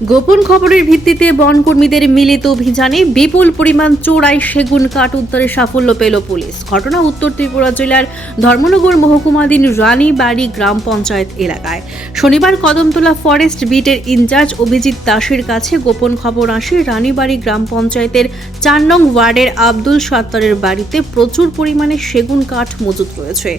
গোপন খবরের ভিত্তিতে বনকর্মীদের মিলিত অভিযানে বিপুল পরিমাণ চোরাই সেগুন কাঠ উদ্ধারে সাফল্য পেল পুলিশ। ঘটনা উত্তর ত্রিপুরা জেলার ধর্মনগর মহকুমাধীন রানীবাড়ি গ্রাম পঞ্চায়েত এলাকায়। শনিবার কদমতলা ফরেস্ট বিটের ইনচার্জ অভিজিৎ দাসের কাছে গোপন খবর আসে রানীবাড়ি গ্রাম পঞ্চায়েতের চার নং ওয়ার্ডের আব্দুল সত্তারের বাড়িতে প্রচুর পরিমাণে সেগুন কাঠ মজুত রয়েছে।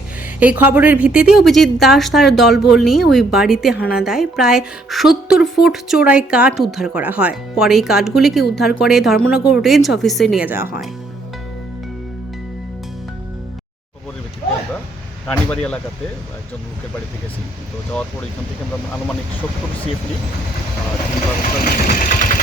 এই খবরের ভিত্তিতে অভিজিৎ দাস তার দলবল নিয়ে ওই বাড়িতে হানা দেয়। প্রায় সত্তর ফুট চোরাই কাঠ উদ্ধার করা হয়। পরে এই কাঠগুলিকে উদ্ধার করে ধর্মনগর রেঞ্জ অফিসে নিয়ে যাওয়া হয়। রানীবাড়ি এলাকাতে একজন লোকের বাড়িতে গেছি। তো যাওয়ার পর এখান থেকে আমরা আনুমানিক সত্তর সিএফটি কিংবা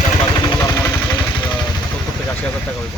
যার বাজার মূল্য আনুমানিক সত্তর থেকে আশি হাজার টাকা হইব।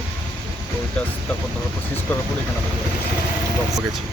তো ওইটা তারপর ধরার পর সিজ করার পর এখানে আমরা গেছি।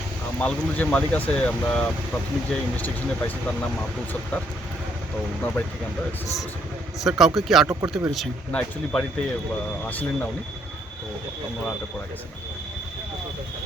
মালগুলোর যে মালিক আছে আমরা প্রাথমিক যে ইনভেস্টিগেশনে পাইছি তার নাম আব্দুল সত্তার। তো ওনার বাড়ি থেকে আমরা স্যার কাউকে কি আটক করতে পেরেছেন? না অ্যাকচুয়ালি বাড়িতে আসলেন না উনি। তো আমরা আটক করা গেছে না।